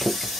Cool.